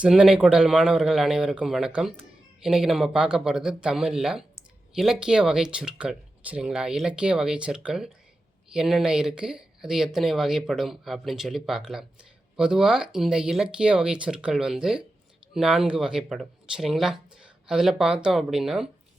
சிந்தனை குடல் மாணவர்கள் அனைவருக்கும் வணக்கம். இன்றைக்கி நம்ம பார்க்க போகிறது தமிழில் இலக்கிய வகை சொற்கள் சரிங்களா? இலக்கிய வகை சொற்கள் என்னென்ன இருக்குது அது எத்தனை வகைப்படும் அப்படின்னு சொல்லி பார்க்கலாம். பொதுவாக இந்த இலக்கிய வகை சொற்கள் வந்து நான்கு வகைப்படும் சரிங்களா? அதில் பார்த்தோம் அப்படின்னா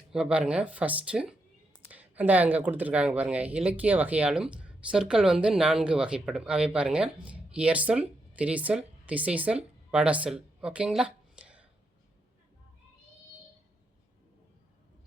இங்கே பாருங்கள் ஃபஸ்ட்டு அந்த அங்கே கொடுத்துருக்காங்க பாருங்கள் இலக்கிய வகையாலும் சொற்கள் வந்து நான்கு வகைப்படும். அவை பாருங்கள் இயற்சொல் திரிசொல் திசைசொல் வடசொல். ஓகேங்களா?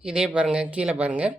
இதே பாருங்கள் கீழே பாருங்கள்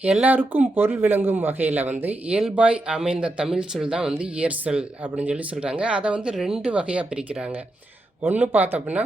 எல்லாருக்கும் பொருள் விளங்கும் வகையில் வந்து இயல்பாய் அமைந்த தமிழ் சொல் தான் வந்து இயற்சொல் அப்படின்னு சொல்லி சொல்கிறாங்க அதை வந்து ரெண்டு வகையாக பிரிக்கிறாங்க. ஒன்று பார்த்தோம்னா அப்படின்னா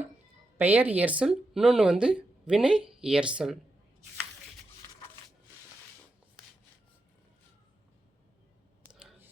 பெயர் இயற்சொல் இன்னொன்று வந்து வினை இயற்சொல்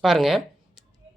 பாருங்கள்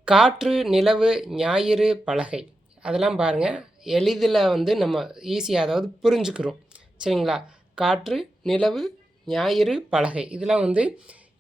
காற்று நிலவு ஞாயிறு பலகை. அதெல்லாம் பாருங்கள் எளிதில் வந்து நம்ம ஈஸியாக அதாவது புரிஞ்சுக்கிறோம். சரிங்களா? காற்று நிலவு ஞாயிறு பலகை. இதெல்லாம் வந்து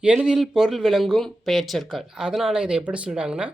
எளிதில் பொருள் விளங்கும் பெயர் சொற்கள். அதனால் இதை எப்படி சொல்கிறாங்கன்னா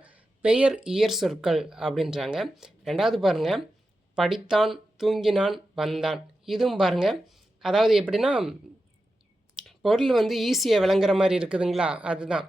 பெயர் இயற் சொற்கள் அப்படின்றாங்க. ரெண்டாவது பாருங்கள் படித்தான் தூங்கினான் வந்தான். இதுவும் பாருங்கள் அதாவது எப்படின்னா பொருள் வந்து ஈஸியாக விளங்குற மாதிரி இருக்குதுங்களா? அதுதான்.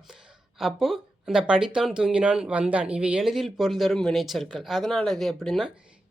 அப்போது அந்த படித்தான் தூங்கினான் வந்தான். இவை எளிதில் பொருள் தரும் வினைச்சொற்கள். அதனால் இது எப்படின்னா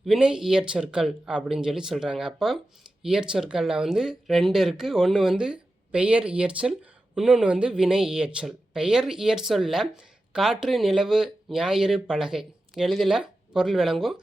வினை இயற்சொற்கள் அப்படின்னு சொல்லி சொல்கிறாங்க அப்போ இயற்சொற்களில் வந்து ரெண்டு இருக்குது ஒன்று வந்து பெயர் இயற்சொல் இன்னொன்று வந்து வினை இயற்சொல். பெயர் இயற்சொல்லில் காற்று நிலவு ஞாயிறு பலகை. எளிதில் பொருள் விளங்கும்.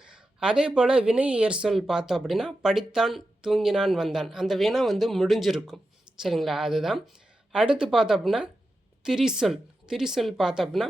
அதே போல் வினை இயற்சொல் பார்த்தோம் அப்படின்னா படித்தான் தூங்கினான் வந்தான். அந்த வினை வந்து முடிஞ்சிருக்கும். சரிங்களா? அதுதான். அடுத்து பார்த்தோம் அப்படின்னா திரிசொல். திரிசொல் பார்த்தோம் அப்படின்னா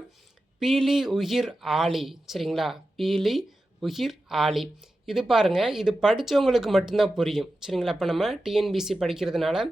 பீலி உயிர் ஆளி சரிங்களா? பீலி உயிர் ஆளி. இது பாருங்கள் இது படித்தவங்களுக்கு மட்டும்தான் புரியும் சரிங்களா? இப்போ நம்ம டிஎன்பிசி படிக்கிறதுனால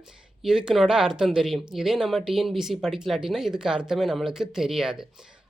இதுக்குனோட அர்த்தம் தெரியும். இதே நம்ம டிஎன்பிசி படிக்கலாட்டினா இதுக்கு அர்த்தமே நம்மளுக்கு தெரியாது.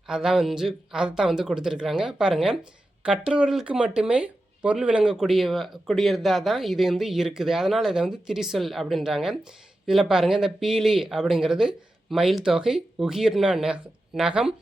அதான் வந்து அதை தான் வந்து கொடுத்துருக்குறாங்க. பாருங்கள் கற்றவர்களுக்கு மட்டுமே பொருள் விளங்கக்கூடிய கூடியதாக தான் இது வந்து இருக்குது. அதனால் இதை வந்து திரிசொல் அப்படின்றாங்க. இதில் பாருங்கள் இந்த பீலி அப்படிங்கிறது மயில் தொகை உகிர்னா நகம்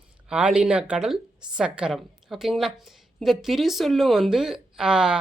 ஆளினா கடல் சக்கரம். ஓகேங்களா? இந்த திரிசொல்லும் வந்து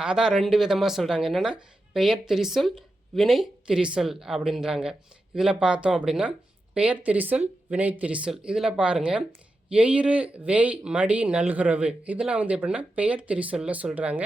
அதான் ரெண்டு விதமாக சொல்கிறாங்க என்னென்னா பெயர் திரிசொல் வினை திரிசொல் அப்படின்றாங்க. இதில் பார்த்தோம் அப்படின்னா பெயர் திரிசொல் வினை திரிசொல். இதில் பாருங்கள் எயிறு வேய் மடி நல்குறவு. இதெல்லாம் வந்து எப்படின்னா பெயர் திரிசொல்ல சொல்கிறாங்க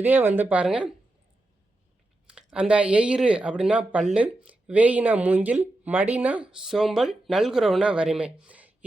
இதே வந்து பாருங்கள் அந்த எயிறு அப்படின்னா பல்லு வேயினா மூங்கில் மடினா சோம்பல் நல்குறவுனா வறுமை.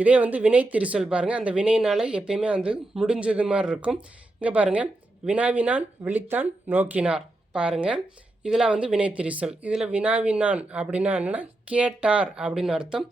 இதே வந்து வினை திரிசல் பாருங்கள் அந்த வினையினால் எப்பயுமே வந்து முடிஞ்சது மாதிரி இருக்கும். இங்கே பாருங்கள் வினாவினான் விழித்தான் நோக்கினார். பாருங்கள் இதில் வந்து வினை திரிசொல். இதில் வினாவினான் அப்படின்னா என்னென்னா கேட்டார் அப்படின்னு அர்த்தம்.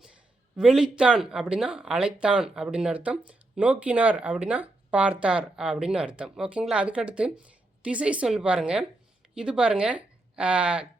விழித்தான் அப்படின்னா அழைத்தான் அப்படின்னு அர்த்தம். நோக்கினார் அப்படின்னா பார்த்தார் அப்படின்னு அர்த்தம். ஓகேங்களா அதுக்கடுத்து திசை சொல் பாருங்கள் இது பாருங்கள்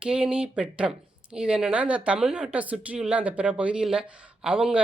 கேணி பெற்றம். இது என்னென்னா இந்த தமிழ்நாட்டை சுற்றியுள்ள அந்த பிற பகுதியில் அவங்க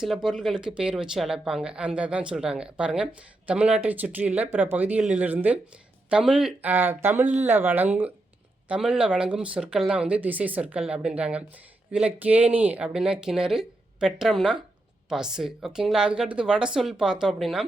சில பொருள்களுக்கு பெயர் வச்சு அழைப்பாங்க. அந்த தான் சொல்கிறாங்க பாருங்கள் தமிழ்நாட்டை சுற்றியுள்ள பிற பகுதிகளிலிருந்து தமிழ் தமிழில் வழங்கும் தமிழில் வழங்கும் சொற்கள்லாம் வந்து திசை சொற்கள் அப்படின்றாங்க. இதில் கேணி அப்படின்னா கிணறு பெற்றம்னா பசு. ஓகேங்களா? அதுக்கடுத்து வட சொல் பார்த்தோம் அப்படின்னா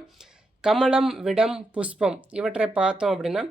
கமலம் விடம் புஷ்பம் இவற்றை பார்த்தோம் அப்படின்னா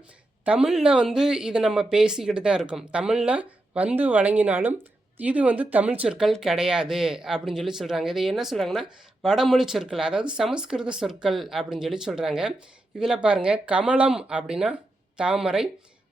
தமிழில் வந்து இது நம்ம பேசிக்கிட்டு தான் இருக்கோம். தமிழில் வந்து வழங்கினாலும் இது வந்து தமிழ் சொற்கள் கிடையாது அப்படின்னு சொல்லி சொல்கிறாங்க இதை என்ன சொல்கிறாங்கன்னா வடமொழி சொற்கள் அதாவது சமஸ்கிருத சொற்கள் அப்படின்னு சொல்லி சொல்கிறாங்க இதில் பாருங்கள் கமலம் அப்படின்னா தாமரை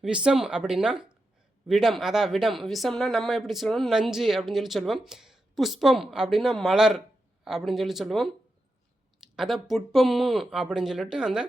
விஷம் அப்படின்னா விடம். அதான் விடம். விஷம்னா நம்ம எப்படி சொல்லுவோம்? நஞ்சு அப்படின்னு சொல்லி சொல்லுவோம். புஷ்பம் அப்படின்னா மலர் அப்படின்னு சொல்லி சொல்லுவோம். அதை புட்பமும் அப்படின்னு சொல்லிட்டு அந்த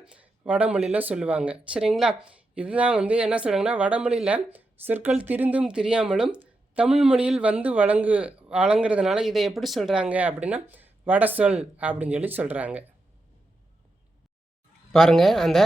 வடமொழியில் சொல்லுவாங்க. சரிங்களா? இதுதான் வந்து என்ன சொல்கிறாங்கன்னா வடமொழியில் சொற்கள் திரிந்தும் தெரியாமலும் தமிழ் மொழியில் வந்து வழங்கு வழங்குறதுனால இதை எப்படி சொல்கிறாங்க அப்படின்னா வட சொல் அப்படின்னு சொல்லி சொல்கிறாங்க பாருங்கள் அந்த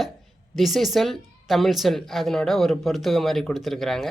திசை சொல் தமிழ் சொல் அதனோட ஒரு பொருத்துக மாதிரி கொடுத்துருக்குறாங்க.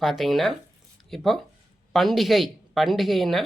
பார்த்தீங்கன்னா இப்போ பண்டிகை பண்டிகைன்னா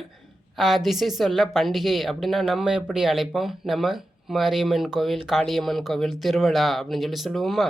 திசை சொல்ல பண்டிகை அப்படின்னா நம்ம எப்படி அழைப்போம்? நம்ம மாரியம்மன் கோவில் காளியம்மன் கோவில் திருவிழா அப்படின்னு சொல்லி சொல்லுவோமா?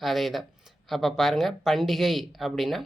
அதே தான் அப்போ பாருங்கள் பண்டிகை அப்படின்னா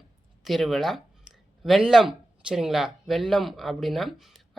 திருவிழா. வெள்ளம் சரிங்களா? வெள்ளம் அப்படின்னா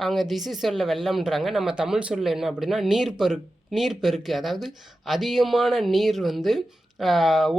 அவங்க திசை சொல்ல வெள்ளம்ன்றாங்க. நம்ம தமிழ் சொல்ல என்ன அப்படின்னா நீர் பெரு நீர் பெருக்கு. அதாவது அதிகமான நீர் வந்து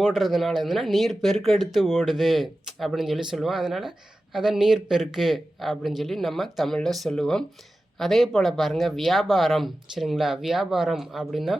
ஓடுறதுனால இருந்ததுன்னா நீர் பெருக்கெடுத்து ஓடுது அப்படின்னு சொல்லி சொல்லுவோம். அதனால் அதை நீர் பெருக்கு அப்படின்னு சொல்லி நம்ம தமிழில் சொல்லுவோம். அதே போல் பாருங்கள் வியாபாரம் சரிங்களா? வியாபாரம் அப்படின்னா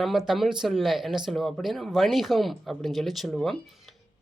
நம்ம தமிழ் சொல்ல என்ன சொல்லுவோம் அப்படின்னா வணிகம் அப்படின்னு சொல்லி சொல்லுவோம்.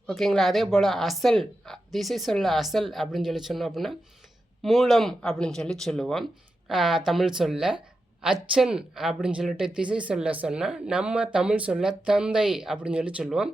ஓகேங்களா? அதே போல் அசல் திசை சொல்ல அசல் அப்படின்னு சொல்லி சொன்னோம் அப்படின்னா மூலம் அப்படின்னு சொல்லி சொல்லுவோம். தமிழ் சொல்ல அச்சன் அப்படின்னு சொல்லிட்டு திசை சொல்ல சொன்னால் நம்ம தமிழ் சொல்ல தந்தை அப்படின்னு சொல்லி சொல்லுவோம்.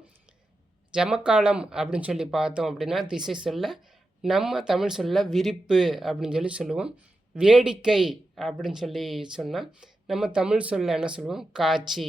ஜமக்காலம் அப்படின்னு சொல்லி பார்த்தோம் அப்படின்னா திசை சொல்ல நம்ம தமிழ் சொல்ல விரிப்பு அப்படின்னு சொல்லி சொல்லுவோம். வேடிக்கை அப்படின்னு சொல்லி சொன்னால் நம்ம தமிழ் சொல்ல என்ன சொல்லுவோம்? காட்சி.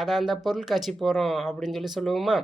அதை அந்த பொருள் காட்சி போகிறோம் அப்படின்னு சொல்லி சொல்லுவோமா?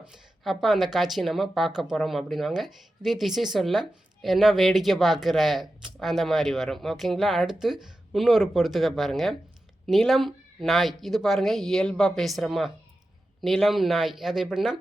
அப்போ அந்த காட்சியை நம்ம பார்க்க போகிறோம் அப்படின்வாங்க இதே திசை சொல்ல என்ன வேடிக்கை பார்க்குற? அந்த மாதிரி வரும். ஓகேங்களா? அடுத்து இன்னொரு பொறுத்துக்க பாருங்கள் நிலம் நாய். இது பாருங்கள் இயல்பாக பேசுகிறோமா நிலம் நாய். அது எப்படின்னா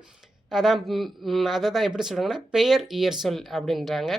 அதான் அதை தான் எப்படி சொல்கிறாங்கன்னா பெயர் இயர் சொல் அப்படின்றாங்க.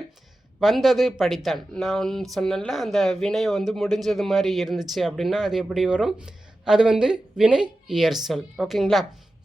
வந்தது படித்தான். நான் சொன்னேன்ல அந்த வினை வந்து முடிஞ்சது மாதிரி இருந்துச்சு அப்படின்னா அது எப்படி வரும்? அது வந்து வினை இயற்சொல். ஓகேங்களா?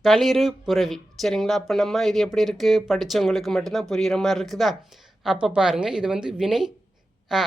களிறு புறவி சரிங்களா? அப்போ நம்ம இது எப்படி இருக்குது படித்தவங்களுக்கு மட்டும்தான் புரிகிற மாதிரி இருக்குதா? அப்போ பாருங்கள் இது வந்து வினை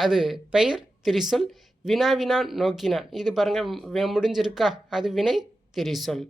அது பெயர் திரிசொல். வினாவினான் நோக்கினான் இது பாருங்கள் முடிஞ்சிருக்கா? அது வினை திரிசொல்.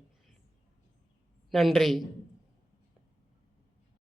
நன்றி.